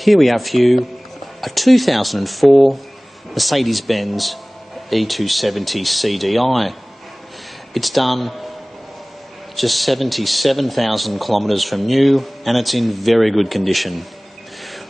Here we have for you a 2004 Mercedes Benz E270 CDI. It's done just 77,000 kilometres from new and it's in very good condition.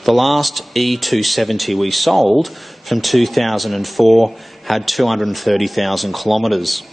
The last E270 we sold from 2004 had 230,000 kilometres.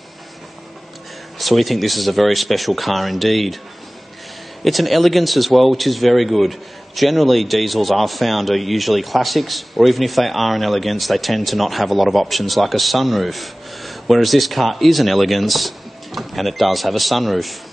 So we think this is a very special car indeed. It's an elegance as well, which is very good. Generally, diesels I've found are usually classics, or even if they are an elegance, they tend to not have a lot of options like a sunroof. Whereas this car is an elegance, and it does have a sunroof.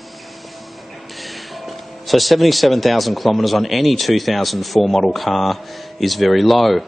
So 77,000 kilometres on any 2004 model car is very low,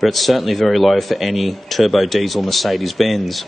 but it's certainly very low for any turbo diesel Mercedes Benz.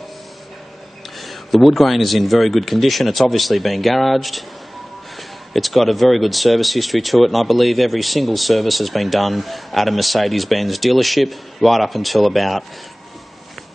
The wood grain is in very good condition. It's obviously been garaged. It's got a very good service history to it, and I believe every single service has been done at a Mercedes Benz dealership right up until about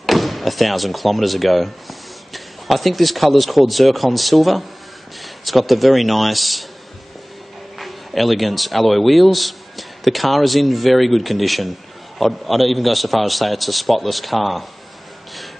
a thousand kilometres ago. I think this colour is called Zircon Silver. It's got the very nice elegance alloy wheels. The car is in very good condition. I'd, I don't even go so far as to say it's a spotless car.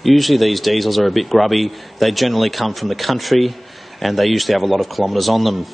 Usually these diesels are a bit grubby. They generally come from the country and they usually have a lot of kilometres on them.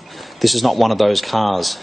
This is not one of those cars.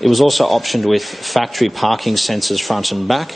It was also optioned with factory parking sensors front and back,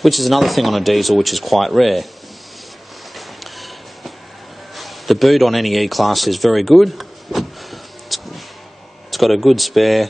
which is another thing on a diesel which is quite rare. The boot on any E-Class is very good. It's, it's got a good spare.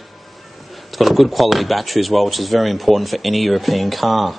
It's got a good quality battery as well, which is very important for any European car.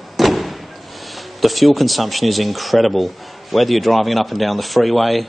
The fuel consumption is incredible, whether you're driving it up and down the freeway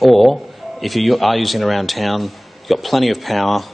or if you are using it around town, you've got plenty of power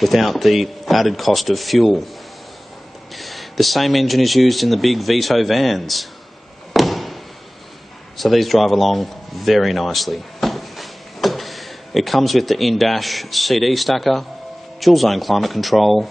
without the added cost of fuel. The same engine is used in the big Vito vans. So these drive along very nicely. It comes with the in-dash CD stacker, dual zone climate control,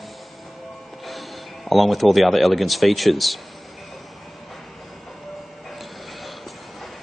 along with all the other elegance features.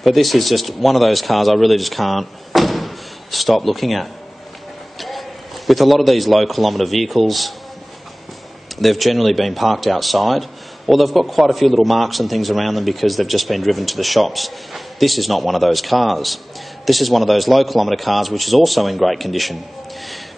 But this is just one of those cars I really just can't stop looking at. With a lot of these low kilometre vehicles, they've generally been parked outside, or they've got quite a few little marks and things around them because they've just been driven to the shops. This is not one of those cars. This is one of those low kilometre cars which is also in great condition.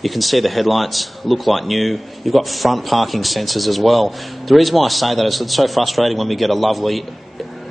You can see the headlights look like new. You've got front parking sensors as well. The reason why I say that is it's so frustrating when we get a lovely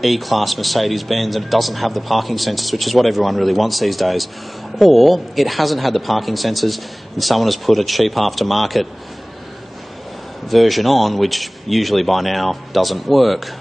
E Class Mercedes Benz and it doesn't have the parking sensors, which is what everyone really wants these days. Or it hasn't had the parking sensors and someone has put a cheap aftermarket version on, which usually by now doesn't work.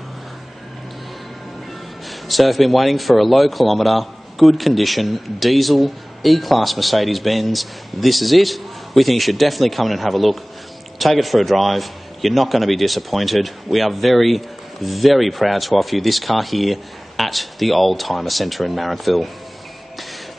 So I've been waiting for a low kilometre, good condition diesel E Class Mercedes Benz. This is it. We think you should definitely come in and have a look. Take it for a drive. You're not going to be disappointed. We are very, very proud to offer you this car here at the Oldtimer Centre in Marrickville.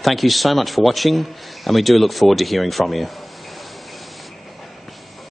Thank you so much for watching, and we do look forward to hearing from you.